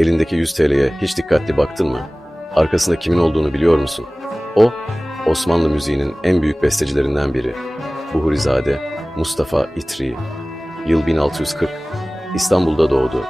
Elindeki 100 TL'ye hiç dikkatli baktın mı? Arkasında kimin olduğunu biliyor musun? O, Osmanlı müziğinin en büyük bestecilerinden biri. Buhurizade Mustafa İtri. Yıl 1640. İstanbul'da doğdu.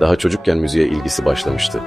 Daha çocukken müziğe ilgisi başlamıştı.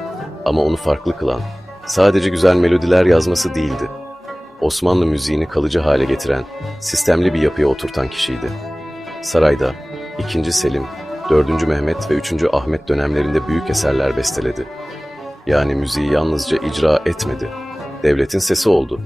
Ama onu farklı kılan, sadece güzel melodiler yazması değildi. Osmanlı müziğini kalıcı hale getiren, sistemli bir yapıya oturtan kişiydi. Sarayda 2. Selim, 4. Mehmet ve 3. Ahmet dönemlerinde büyük eserler besteledi. Yani müziği yalnızca icra etmedi, devletin sesi oldu.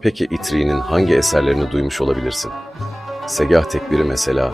Peki İtri'nin hangi eserlerini duymuş olabilirsin? Segah tekbiri mesela.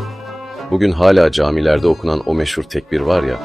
Bugün hala camilerde okunan o meşhur tekbir var ya,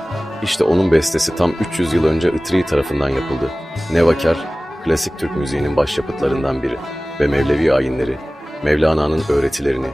işte onun bestesi tam 300 yıl önce İtri tarafından yapıldı. Nevakar, klasik Türk müziğinin başyapıtlarından biri ve Mevlevi ayinleri, Mevlana'nın öğretilerini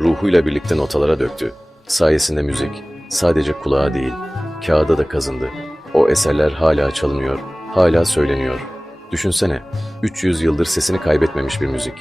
ruhuyla birlikte notalara döktü. Sayesinde müzik sadece kulağa değil, kağıda da kazındı. O eserler hala çalınıyor, hala söyleniyor. Düşünsene, 300 yıldır sesini kaybetmemiş bir müzik.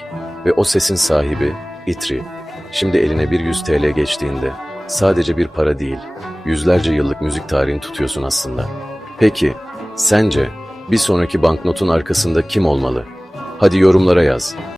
Ve o sesin sahibi İtri. Şimdi eline bir 100 TL geçtiğinde sadece bir para değil, yüzlerce yıllık müzik tarihini tutuyorsun aslında. Peki, sence bir sonraki banknotun arkasında kim olmalı? Hadi yorumlara yaz.